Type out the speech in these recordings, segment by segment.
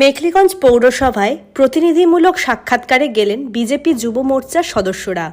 মেখলিগঞ্জ পৌরসভায় প্রতিনিধিমূলক সাক্ষাৎকারে গেলেন বিজেপি যুব মোর্চার সদস্যরা।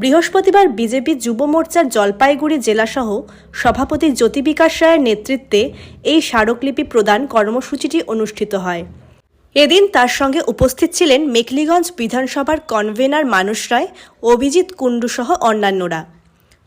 বৃহস্পতিবার বিজেপি যুব মোর্চার জলপাইগুড়ি জেলাসহ সভাপতি জ্যোতিবিকাশ রায়ের নেতৃত্বে এই স্মারকলিপি প্রদান কর্মসূচিটি অনুষ্ঠিত হয়। এদিন তার সঙ্গে উপস্থিত ছিলেন মেখলিগঞ্জ বিধানসভার কনভেনার মানুষ রায়, অভিজিৎ কুণ্ডুসহ অন্যান্যরা।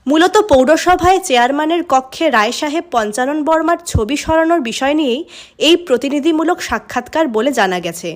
মূলত পৌরসভায় চেয়ারম্যানের কক্ষে রায় সাহেব পঞ্চানন বর্মার ছবি সরানোর বিষয় নিয়েই এই প্রতিনিধিমূলক সাক্ষাৎকার বলে জানা গেছে।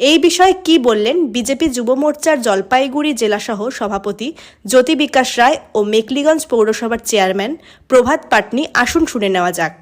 এই বিষয়ে কি বললেন বিজেপি যুব মোর্চার জলপাইগুড়ি জেলাসহ সভাপতি জ্যোতি বিকাশ রায় ও মেকলিগঞ্জ পৌরসভার চেয়ারম্যান প্রভাত পাটনি? আসুন শুনে নেওয়া যাক।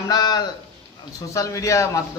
আমরা সোশ্যাল মিডিয়া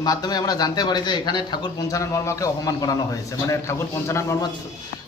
মাধ্যমে আমরা জানতে পারি যে এখানে ঠাকুর পঞ্চানন বর্মাকে অপমান করানো হয়েছে। মানে ঠাকুর পঞ্চানন বর্মার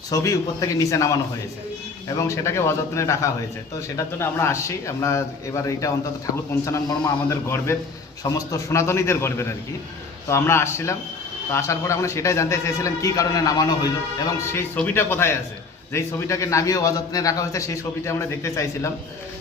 ছবি উপর থেকে নিচে নামানো হয়েছে। এবং সেটাকে অযত্নে রাখা হয়েছে। তো সেটার জন্য আমরা আসছি। আমরা এবার এটা অন্তত ঠাকুর পঞ্চানন বর্মা আমাদের গর্বের, সমস্ত সনাতনীদের গর্বের আর কি। তো আমরা আসছিলাম। তো আসার পরে আমরা সেটাই জানতে চেয়েছিলাম কী কারণে নামানো হইল এবং সেই ছবিটা কোথায় আছে? যেই ছবিটাকে নামিয়ে অযত্নে রাখা হয়েছে, সেই ছবিটা আমরা দেখতে চাইছিলাম।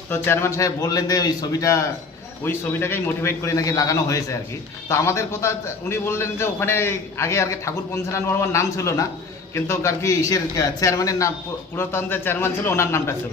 তো চেয়ারম্যান সাহেব বললেন যে ওই ছবিটা, ওই ছবিটাকেই মোটিভেট করে নাকি লাগানো হয়েছে আর কি। তো আমাদের কথা, উনি বললেন যে ওখানে আগে আর কি ঠাকুর পঞ্চানন বর্মার নাম ছিল না। কিন্তু আর কি ইসের চেয়ারম্যানের নাম, পু- পুরাতন যে চেয়ারম্যান ছিল, ওনার নামটা ছিল।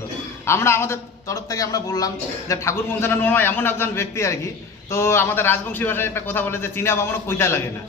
আমরা আমাদের তরফ থেকে আমরা বললাম যে ঠাকুর পঞ্চানন বর্মা এমন একজন ব্যক্তি আর কি। তো আমাদের রাজবংশী ভাষায় একটা কথা বলে যে চিনা বামানো কইতা লাগে না।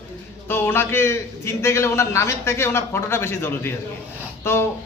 তো ওনাকে চিনতে গেলে ওনার নামের থেকে ওনার ফটোটা বেশি জরুরি আর কি। তো,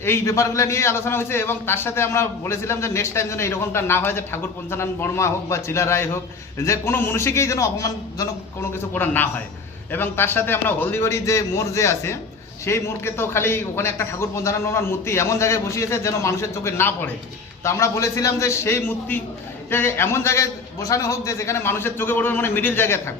এই ব্যাপারগুলো নিয়ে আলোচনা হয়েছে এবং তার সাথে আমরা বলেছিলাম যে নেক্সট টাইম যেন এরকমটা না হয় যে ঠাকুর পঞ্চানন বর্মা হোক বা চিলা রায় হোক, যে কোনো মনুষ্যকেই যেন অপমানজনক কোনো কিছু করা না হয়। এবং তার সাথে আমরা হলদিবাড়ি যে মোড় যে আছে সেই মোড়কে তো খালি ওখানে একটা ঠাকুর পঞ্চানন বর্মার মূর্তি এমন জায়গায় বসিয়েছে যেন মানুষের চোখে না পড়ে। তো আমরা বলেছিলাম যে সেই মূর্তিটাকে এমন জায়গায় বসানো হোক যে যেখানে মানুষের চোখে পড়বে মানে মিডিল জায়গায় থাক।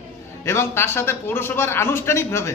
এবং তার সাথে পৌরসভার আনুষ্ঠানিকভাবে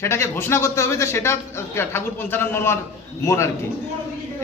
সেটাকে ঘোষণা করতে হবে যে সেটা ঠাকুর পঞ্চানন মনোয়ার মোড় আর কি।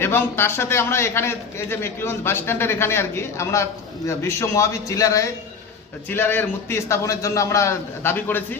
এবং তার সাথে আমরা এখানে এই যে মেকলিগঞ্জ বাস স্ট্যান্ডের এখানে আর কি, আমরা বিশ্ব মহাবীর চিলারায়, চিলারায়ের মূর্তি স্থাপনের জন্য আমরা দাবি করেছি।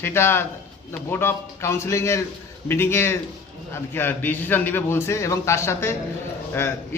সেটা বোর্ড অফ কাউন্সিলিংয়ের মিটিংয়ে আর কি ডিসিশন নেবে বলছে এবং তার সাথে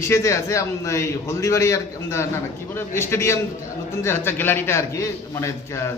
ইসে যে আছে এই হলদিবাড়ি আর না না, কি বলে স্টেডিয়াম নতুন যে হচ্ছে গ্যালারিটা আর কি মানে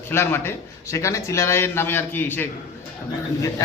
খেলার মাঠে, সেখানে চিলারায়ের নামে আর কি সে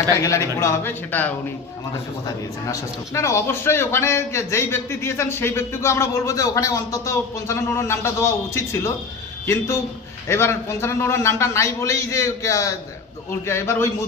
একটা গ্যালারি করা হবে, সেটা উনি আমাদেরকে কথা দিয়েছেন, আশ্বস্ত। না না, অবশ্যই ওখানে যেই ব্যক্তি দিয়েছেন, সেই ব্যক্তিকে আমরা বলব যে ওখানে অন্তত পঞ্চান্ন নম্বর নামটা দেওয়া উচিত ছিল। কিন্তু এবার পঞ্চান্ন নম্বর নামটা নাই বলেই যে এবার ওই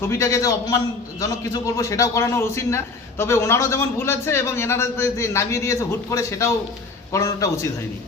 ছবিটাকে যে অপমানজনক কিছু করব সেটাও করানো উচিত না। তবে ওনারও যেমন ভুল আছে, এবং এনারা যে- নামিয়ে দিয়েছে হুট করে, সেটাও করানোটা উচিত হয়নি।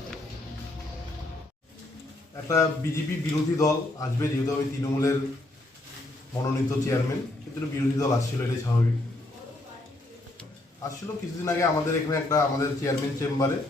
একটা বিজেপি বিরোধী দল আসবে, যেহেতু আমি তৃণমূলের মনোনীত চেয়ারম্যান, কিন্তু বিরোধী দল আসছিল, এটাই স্বাভাবিক। আসছিল কিছুদিন আগে আমাদের এখানে একটা, আমাদের চেয়ারম্যান চেম্বারে,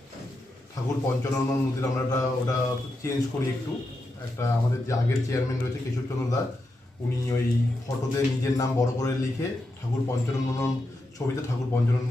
ঠাকুর পঞ্চরণ নদীর আমরা একটা, ওটা চেঞ্জ করি একটু। একটা আমাদের যে আগের চেয়ারম্যান রয়েছে কেশবচন্দ্র দাস উনি ওই ফটোতে নিজের নাম বড় করে লিখে ঠাকুর পঞ্চরণ ছবিতে ঠাকুর পঞ্চরণ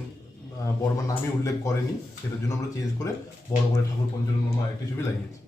বর্মার নামই উল্লেখ করেনি। সেটার জন্য আমরা চেঞ্জ করে বড় করে ঠাকুর পঞ্চরণ বর্মা একটি ছবি লাগিয়েছি।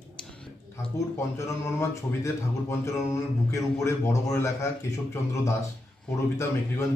ঠাকুর পঞ্চরণ বর্মার ছবিতে ঠাকুর বর্মার বুকের উপরে বড় করে লেখা কেশবচন্দ্র দাস, পৌরপিতা মেকলিগঞ্জ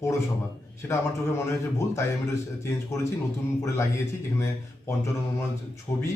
পৌরসভা। সেটা আমার চোখে মনে হয়েছে ভুল, তাই আমি চেঞ্জ করেছি, নতুন করে লাগিয়েছি, যেখানে পঞ্চরণ বর্মার ছবি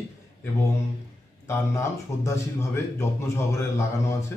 এবং তার নাম শ্রদ্ধাশীলভাবে যত্ন সহকারে লাগানো আছে।